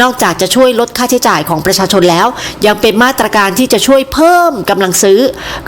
นอกจากจะช่วยลดค่าใช้จ่ายของประชาชนแล้ว ยังเป็นมาตรการที่จะช่วยเพิ่มกำลังซื้อ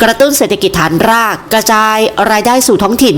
กระตุ้นเศรษฐกิจฐานราก กระจายรายได้สู่ท้องถิ่น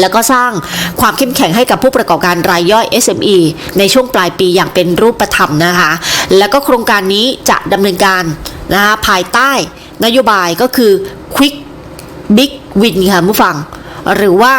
แล้วก็สร้างความเข้มแข็งให้กับผู้ประกอบการรายย่อย SME ในช่วงปลายปีอย่างเป็นรูปธรรมนะคะ แล้วก็โครงการนี้จะดำเนินการนะคะภายใต้นโยบายก็คือ Quick Big Win ค่ะผู้ฟัง หรือว่า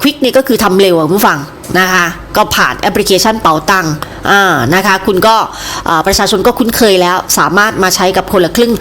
ควิกนี่ก็คือทำเร็วผู้ฟังนะคะก็ผ่านแอปพลิเคชันเป๋าตังค์อ่านะคะคุณก็ประชาชนก็คุ้นเคยแล้ว สามารถมาใช้กับคนละครึ่ง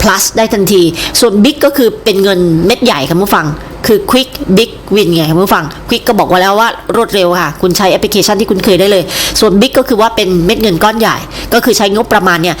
plus ได้ทันที ส่วน Big ก็คือเป็นเงินเม็ดใหญ่ค่ะผู้ฟัง คือ Quick Big Win ไงคุณผู้ฟัง Quick ก็บอกว่าแล้วว่ารวดเร็วค่ะ คุณใช้แอปพลิเคชันที่คุณเคยได้เลย ส่วน Big ก็คือว่าเป็นเม็ดเงินก้อนใหญ่ ก็คือใช้งบประมาณเนี่ย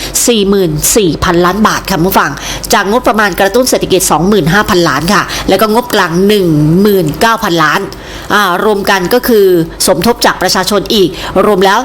44,000 ล้านบาทค่ะคุณผู้ฟัง จากงบประมาณกระตุ้นเศรษฐกิจ 25,000 ล้านค่ะ แล้วก็งบกลาง 19,000 ล้านรวมกันก็คือสมทบจากประชาชนอีก รวมแล้ว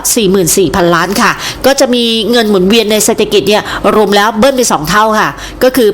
44,000 ล้านค่ะ ก็จะมีเงินหมุนเวียนในเศรษฐกิจเนี่ยรวมแล้วเบิ้ลไป 2 เท่าค่ะ ก็คือ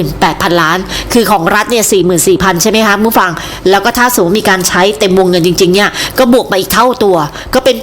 88,000 ล้าน คือของรัฐเนี่ย 44,000 ใช่ไหมคะผู้ฟัง แล้วก็ถ้าสมมติมีการใช้เต็มวงเงินจริงๆเนี่ยก็บวกมาอีกเท่าตัว ก็เป็น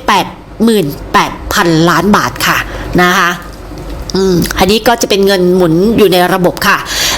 88,000 ล้านบาทค่ะนะคะ อืมอันนี้ก็จะเป็นเงินหมุนอยู่ในระบบค่ะ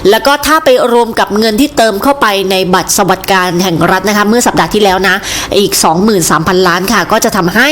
แล้วก็ถ้าไปรวมกับเงินที่เติมเข้าไปในบัตรสวัสดิการแห่งรัฐนะคะ เมื่อสัปดาห์ที่แล้วนะ อีก 23,000 ล้านค่ะ ก็จะทำให้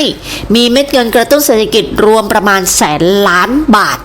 มีเม็ดเงินกระตุ้นเศรษฐกิจรวมประมาณแสนล้านบาท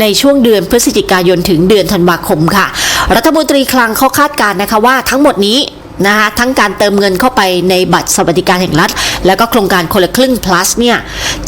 ในช่วงเดือนพฤศจิกายนถึงเดือนธันวาคมค่ะ รัฐมนตรีคลังเขาคาดการณ์นะคะว่าทั้งหมดนี้นะคะทั้งการเติมเงินเข้าไปในบัตรสวัสดิการแห่งรัฐ แล้วก็โครงการคนละครึ่ง plus เนี่ย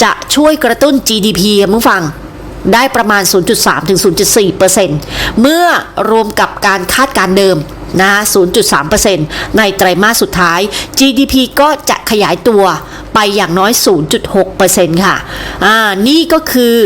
จะช่วยกระตุ้น GDP คุณผู้ฟัง ได้ประมาณ 0.3 ถึง 0.4%เมื่อรวมกับการคาดการเดิมนะ 0.3%ในไตรมาสสุดท้าย GDP ก็จะขยายตัวไปอย่างน้อย 0.6%ค่ะ อ่า นี่ก็คือ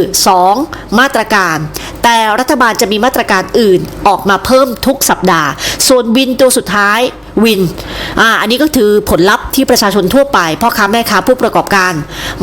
2 มาตรการ แต่รัฐบาลจะมีมาตรการอื่นออกมาเพิ่มทุกสัปดาห์ ส่วนวินตัวสุดท้าย วินอ่าอันนี้ก็คือผลลัพธ์ที่ประชาชนทั่วไปพ่อค้าแม่ค้าผู้ประกอบการ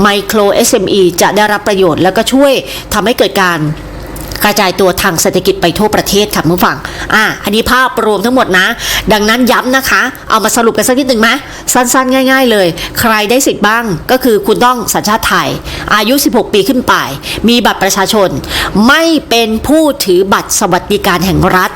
ไมโคร SME จะได้รับประโยชน์ แล้วก็ช่วยทำให้เกิดการกระจายตัวทางเศรษฐกิจไปทั่วประเทศค่ะผู้ฟัง อะอันนี้ภาพรวมทั้งหมดนะ ดังนั้นย้ำนะคะ เอามาสรุปกันสักนิดหนึ่งไหมสั้นๆ ง่าย ๆ เลย ใครได้สิทธิ์บ้าง ก็คือคุณต้องสัญชาติไทย อายุ 16 ปีขึ้นไป มีบัตรประชาชน ไม่เป็นผู้ถือบัตรสวัสดิการแห่งรัฐ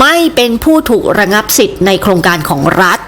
ไม่เป็นผู้ถูกระงับสิทธิ์ในโครงการของรัฐ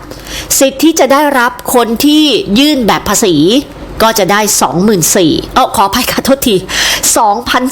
สิทธิ์ที่จะได้รับคนที่ยื่นแบบภาษีก็จะได้ 24,000เออขออภัยค่ะโทษที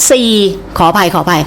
2,400ขออภัยขออภัย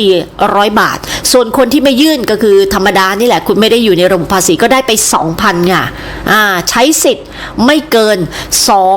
2,400 บาท ส่วนคนที่ไม่ยื่นก็คือธรรมดานี่แหละ คุณไม่ได้อยู่ในระบบภาษีก็ได้ไป 2,000ค่ะอ่าใช้สิทธิ์ไม่เกิน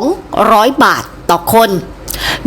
200 บาทต่อคน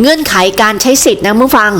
เงื่อนไขการใช้สิทธิ์นะผู้ฟัง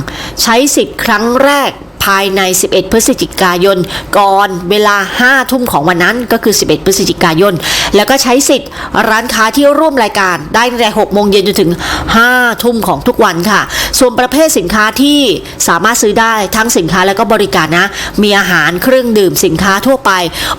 ใช้สิทธิ์ครั้งแรก ภายใน 11 พฤศจิกายน ก่อนเวลา 5 ทุ่มของวันนั้นก็คือ 11 พฤศจิกายน แล้วก็ใช้สิทธิ์ร้านค้าที่ร่วมรายการได้ตั้งแต่6โมงเย็นจนถึง 5 ทุ่มของทุกวันค่ะ ส่วนประเภทสินค้าที่สามารถซื้อได้ทั้งสินค้าและก็บริการนะ มีอาหารเครื่องดื่มสินค้าทั่วไป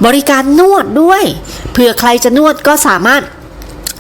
บริการนวดด้วยเผื่อใครจะนวดก็สามารถ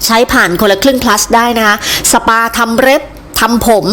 ใช้ผ่านคนละครึ่ง plus ได้นะคะ สปาทำเล็บทำผม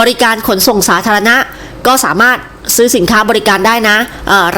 บริการขนส่งสาธารณะ ก็สามารถ ซื้อสินค้าบริการได้นะ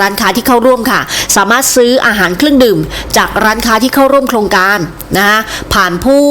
ร้านค้าที่เข้าร่วมค่ะ สามารถซื้ออาหารเครื่องดื่ม จากร้านค้าที่เข้าร่วมโครงการนะคะผ่านผู้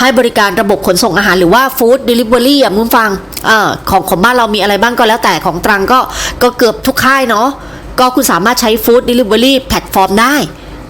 ให้บริการระบบขนส่งอาหารหรือว่าฟู้ดเดลิเวอรี่อะมุ้งฟังอของของบ้านเรามีอะไรบ้างก็แล้วแต่ของตรังก็ก็เกือบทุกค่ายเนาะก็คุณสามารถใช้ฟู้ดเดลิเวอรี่แพลตฟอร์มได้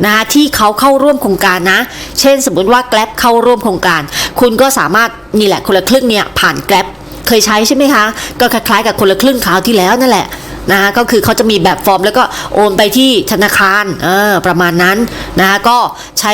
นะที่เขาเข้าร่วมโครงการนะ เช่นสมมติว่า Grab เข้าร่วมโครงการ คุณก็สามารถนี่แหละคนละครึ่งเนี่ยผ่าน Grab เคยใช้ใช่ไหมคะ ก็คล้ายๆกับคนละครึ่งคราวที่แล้วนั่นแหละนะคะก็คือเขาจะมีแบบฟอร์มแล้วก็โอนไปที่ธนาคารเออประมาณนั้นนะคะก็ใช้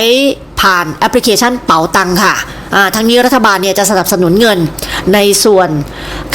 ผ่านแอปพลิเคชันเป๋าตังค่ะอ่าทั้งนี้รัฐบาลเนี่ยจะสนับสนุนเงินในส่วน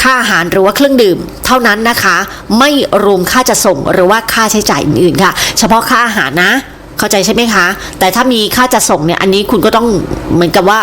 ค่าอาหารหรือว่าเครื่องดื่ม เท่านั้นนะคะ ไม่รวมค่าจะส่งหรือว่าค่าใช้จ่ายอื่นๆค่ะ เฉพาะค่าอาหารนะ เข้าใจใช่ไหมคะ แต่ถ้ามีค่าจัดส่งเนี่ยอันนี้คุณก็ต้องเหมือนกับว่า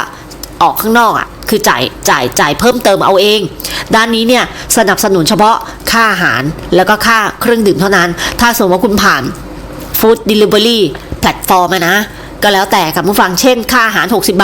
ออกข้างนอกอะ่ะ คือจ่ายจ่ายจ่ายเพิ่มเติมเอาเอง ด้านนี้เนี่ยสนับสนุนเฉพาะค่าอาหารแล้วก็ค่าเครื่องดื่มเท่านั้น ถ้าสมมติว่าคุณผ่านฟู้ดเดลิเวอรี่แพลตฟอร์มนะ ก็แล้วแต่ค่ะผู้ฟังเช่น ค่าอาหาร 60 บาท